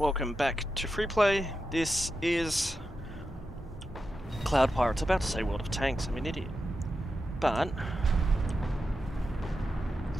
welcome back to Free Play. This is Cloud Pirates. About to say World of Tanks, I'm an idiot. But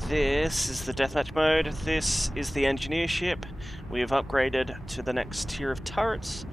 this is the deathmatch mode. This is the engineer ship. We have upgraded to the next tier of turrets,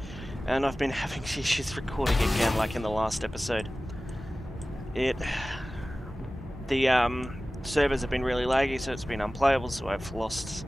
and I've been having issues recording again, like in the last episode. It, the um, servers have been really laggy, so it's been unplayable. So I've lost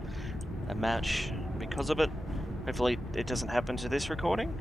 a match because of it. Hopefully it doesn't happen to this recording.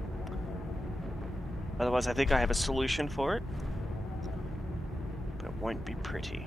Otherwise I think I have a solution for it. But it won't be pretty.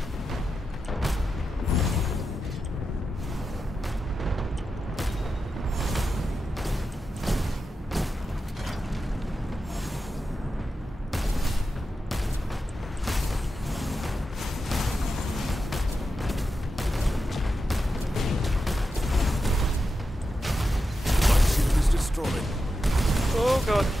Oh, god.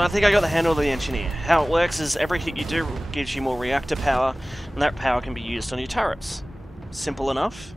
I think I got the handle of the engineer. How it works is every hit you do gives you more reactor power, and that power can be used on your turrets. Simple enough.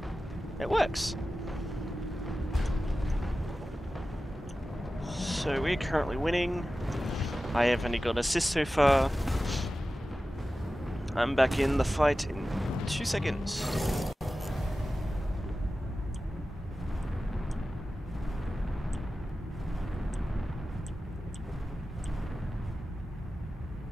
It works. So we're currently winning. I have only got assists so far. I'm back in the fight in two seconds.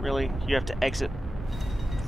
Really? You have to exit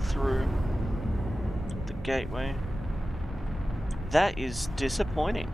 through the gateway. That is disappointing.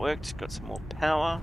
That worked, got some more power.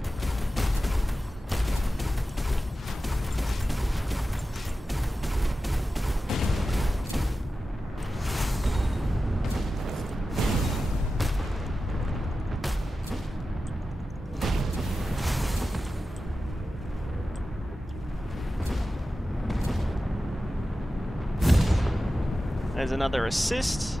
There's another assist.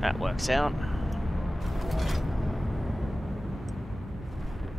That works out.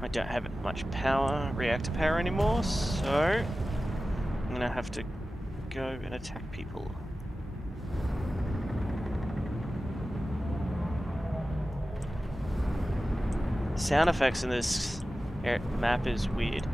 I don't have much power, reactor power anymore, so I'm gonna have to go and attack people. Sound effects in this map is weird.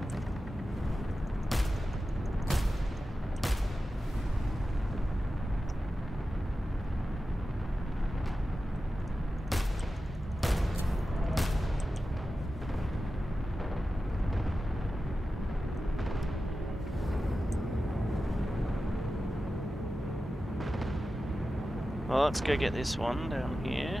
Well, let's go get this one down here.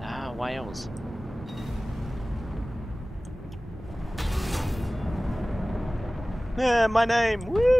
Ah, Wales. Yeah, my name! Woo!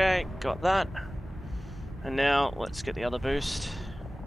Okay, got that. And now let's get the other boost.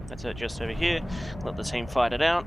That's it just over here. Let the team fight it out.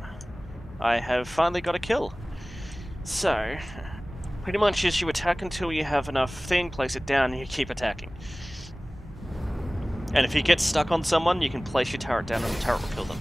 I have finally got a kill. So, pretty much is you attack until you have enough thing, place it down, and you keep attacking. And if you get stuck on someone, you can place your turret down and the turret will kill them.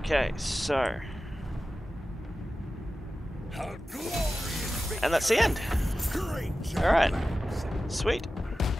Okay, so... And that's the end. Alright. Sweet.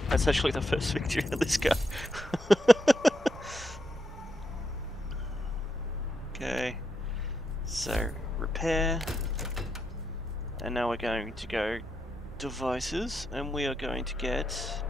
That's actually the first victory of this guy. okay. So, repair. And now we're going to go devices, and we are going to get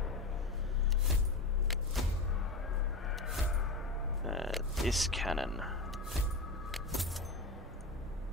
uh, this cannon.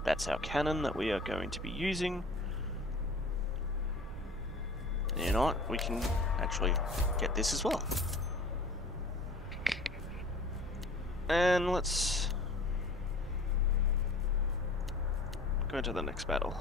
That's our cannon that we are going to be using. And you know what? We can actually get this as well. And let's go into the next battle.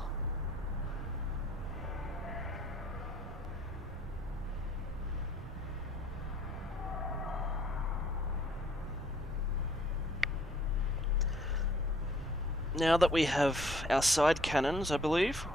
Now that we have our side cannons, I believe.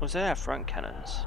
Was that our front cannons?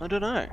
I don't know.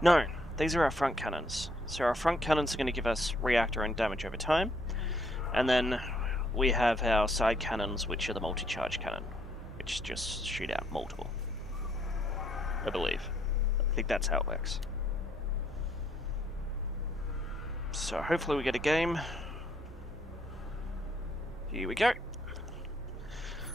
No, these are our front cannons. So our front cannons are going to give us reactor and damage over time. And then we have our side cannons, which are the multi-charge cannon, which just shoot out multiple. I believe. I think that's how it works. So hopefully we get a game. Here we go.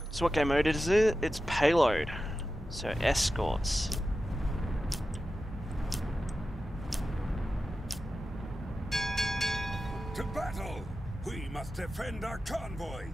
So what game mode is it? It's payload. So escorts. To battle! We must defend our convoy!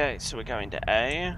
Okay, so we're going to A.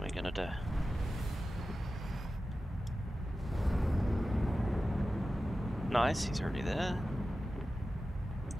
We're gonna do. Nice, he's already there.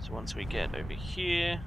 So once we get over here.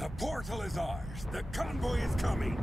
The portal is ours! The convoy is coming!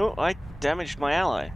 Oh, I damaged my ally.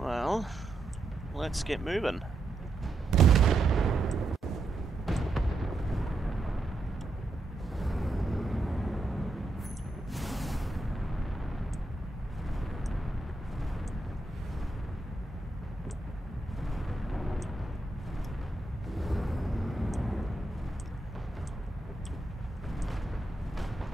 Well, let's get moving.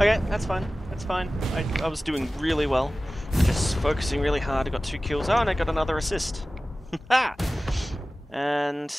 Okay, that's fine. That's fine. I, I was doing really well. Just focusing really hard. I got two kills. Oh, and I got another assist. Ha! and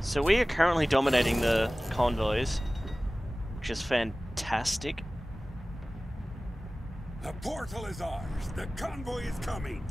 so we are currently dominating the convoys, which is fantastic. The portal is ours. The convoy is coming.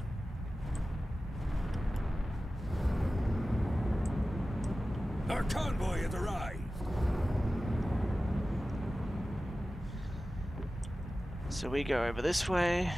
Our convoy has arrived. So we go over this way.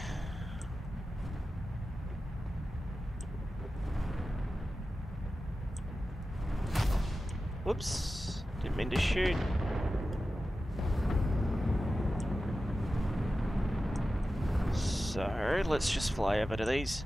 Whoops. Didn't mean to shoot. So, let's just fly over to these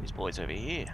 these boys over here.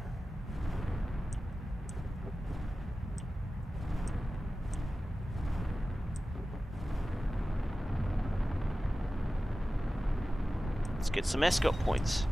Get some escort points.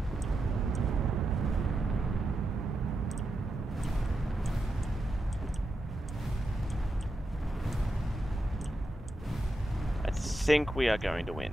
I think we are going to win.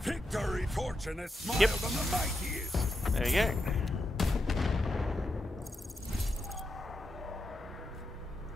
Victory fortune has smiled Yep. on the mightiest. There you go.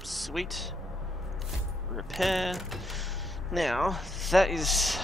Sweet. Repair. Now, that is...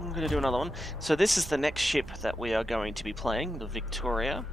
I'm going to do another one. So this is the next ship that we are going to be playing, the Victoria,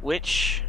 which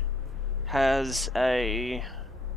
has a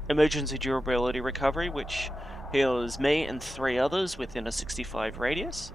emergency durability recovery, which heals me and three others within a 65 radius.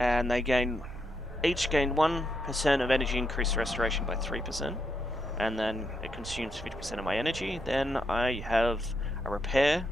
And they gain each gain 1% of energy increased restoration by 3%, and then it consumes 50% of my energy. Then I have a repair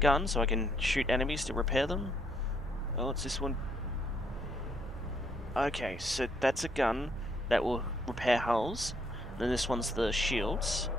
gun, so I can shoot enemies to repair them. Oh, it's this one. Okay, so that's a gun that will repair hulls. Then this one's the shields.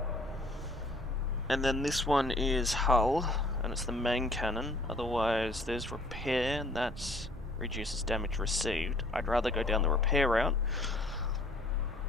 And then this one is hull, and it's the main cannon. Otherwise, there's repair, and that reduces damage received. I'd rather go down the repair route.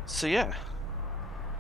So yeah,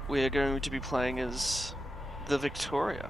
we're going to be playing as the Victoria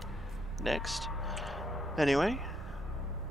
next. Anyway,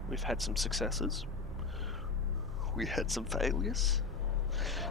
we've had some successes. We had some failures.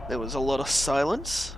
There was a lot of silence.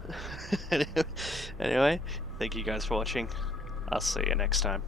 anyway, thank you guys for watching. I'll see you next time.